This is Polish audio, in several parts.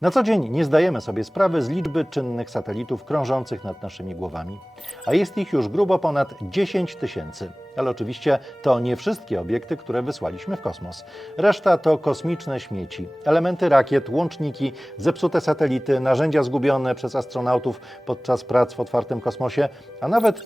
Na co dzień nie zdajemy sobie sprawy z liczby czynnych satelitów krążących nad naszymi głowami, a jest ich już grubo ponad 10 tysięcy. Ale oczywiście to nie wszystkie obiekty, które wysłaliśmy w kosmos. Reszta to kosmiczne śmieci, elementy rakiet, łączniki, zepsute satelity, narzędzia zgubione przez astronautów podczas prac w otwartym kosmosie, a nawet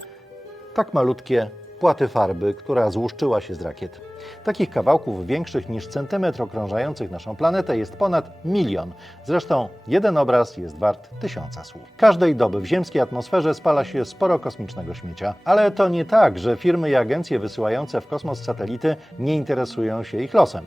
tak malutkie płaty farby, która złuszczyła się z rakiet. Takich kawałków większych niż centymetr okrążających naszą planetę jest ponad milion. Zresztą jeden obraz jest wart tysiąca słów. Każdej doby w ziemskiej atmosferze spala się sporo kosmicznego śmiecia. Ale to nie tak, że firmy i agencje wysyłające w kosmos satelity nie interesują się ich losem.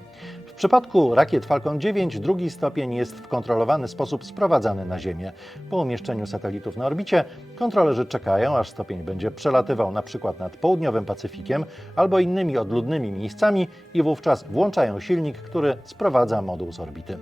W przypadku rakiet Falcon 9 drugi stopień jest w kontrolowany sposób sprowadzany na Ziemię. Po umieszczeniu satelitów na orbicie kontrolerzy czekają, aż stopień będzie przelatywał na przykład nad południowym Pacyfikiem albo innymi odludnymi miejscami i wówczas włączają silnik, który sprowadza moduł z orbity.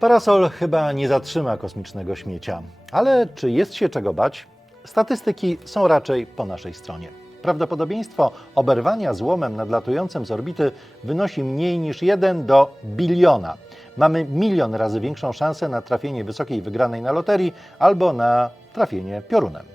Parasol chyba nie zatrzyma kosmicznego śmiecia, ale czy jest się czego bać? Statystyki są raczej po naszej stronie. Prawdopodobieństwo oberwania złomem nadlatującym z orbity wynosi mniej niż 1 do biliona. Mamy milion razy większą szansę na trafienie wysokiej wygranej na loterii albo na trafienie piorunem.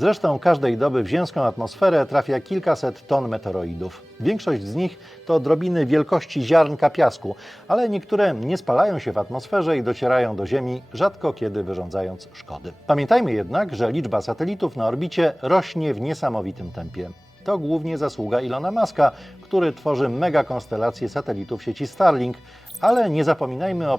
Zresztą każdej doby w ziemską atmosferę trafia kilkaset ton meteoroidów. Większość z nich to drobiny wielkości ziarnka piasku, ale niektóre nie spalają się w atmosferze i docierają do Ziemi, rzadko kiedy wyrządzając szkody. Pamiętajmy jednak, że liczba satelitów na orbicie rośnie w niesamowitym tempie. To głównie zasługa Ilona Maska, który tworzy megakonstelację satelitów sieci Starlink, ale nie zapominajmy o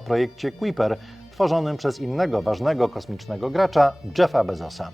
projekcie Kuiper, tworzonym przez innego ważnego kosmicznego gracza, Jeffa Bezosa.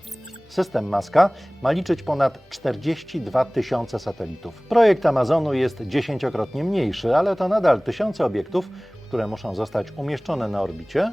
System Maska ma liczyć ponad 42 tysiące satelitów. Projekt Amazonu jest dziesięciokrotnie mniejszy, ale to nadal tysiące obiektów, które muszą zostać umieszczone na orbicie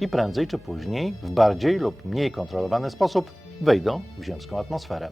i prędzej czy później, w bardziej lub mniej kontrolowany sposób, wejdą w ziemską atmosferę.